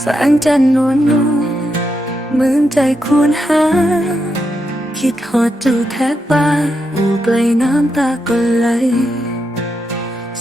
แสงจันทร์นวลนวลเหมือนใจควรหา คิดหอดจูแทบบ้าอูไกลน้ำตาก็ไหล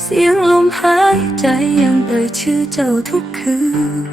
เสียงลมหายใจยังเอ่ยชื่อเจ้าทุกคืน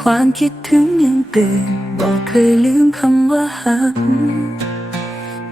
ความคิดถึงยังเตือนบอกเคยลืมคำว่าหัก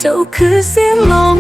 เจ้าคือเสียงลม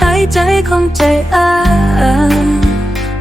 หายใจของใจอ้าย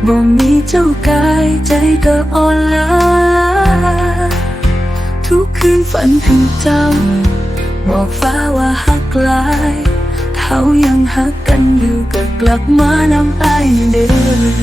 บ่มีเจ้ากายใจก็อ่อนล้าทุกคืนฝันถึงเจ้า บอกฟ้าว่าหักลาย เขายังหักกันอยู่ก็กลับมาน้ำอายเดิน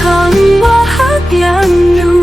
คำว่าหักยังอยู่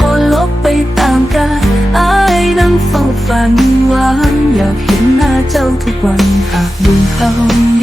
ก็ลบไปตามกาลอายนั่งเฝ้าฝันหวาน อยากเห็นหน้าเจ้าทุกวันหากดูเขา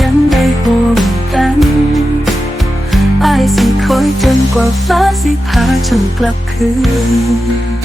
ยังได้ห่วงกันอายสิคอยจนกว่าฟ้าสิพาเจ้ากลับคืน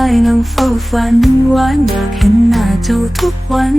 ายนั่งเฝ้าฝันหวานอยากเห็นหน้าเจ้าทุกวัน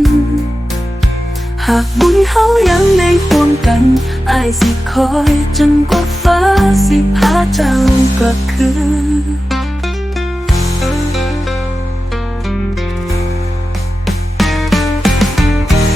หากบุญเขายังในห่วงกันอายสิคอยจนกว่าฟ้าสิพาเจ้ากลับคืน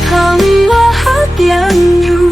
คำว่าฮักยังอยู่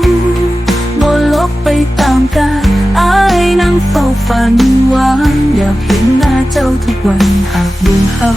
บ่ลบไปตามกาลอายนั่งเฝ้าฝันหวานอยากเห็นหน้าเจ้าทุก วันหากบุญเขา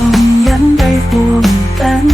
ยังได้ห่วงกัน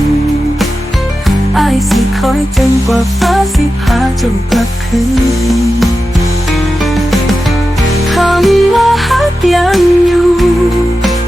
อายสิคอยจนกว่าฟ้าสิพาจ้ากลับคืนคำว่าฮักยังอยู่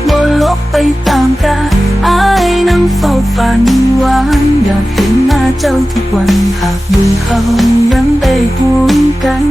บ่ลบไปตามกาลอายนั่งเฝ้าฝันหวานอยากเห็นหน้าเจ้าทุกวันหากบุญเขายังได้ห่วงกัน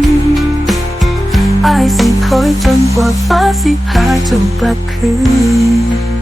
อายสิคอยจนกว่าฟ้าสิพาเจ้ากลับคืน